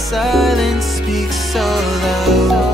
silence speaks so loud.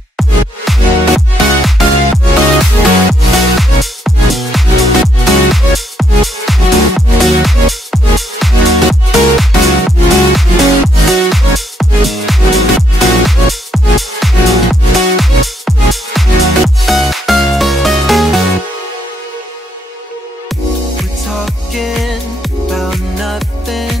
About nothing.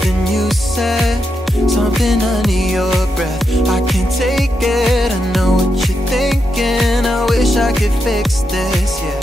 Then you said something under your breath. I can't take it. I know what you're thinking. I wish I could fix this, yeah.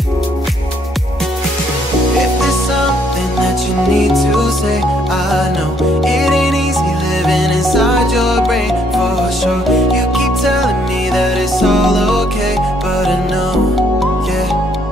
If there's something that you need to say, I know it ain't easy living inside your brain for sure. You keep telling me that it's all okay, but I know, yeah,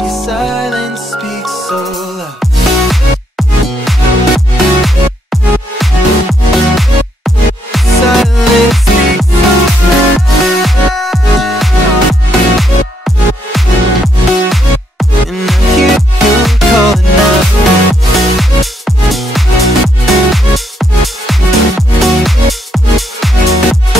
your silence speaks so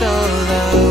speaks so loud.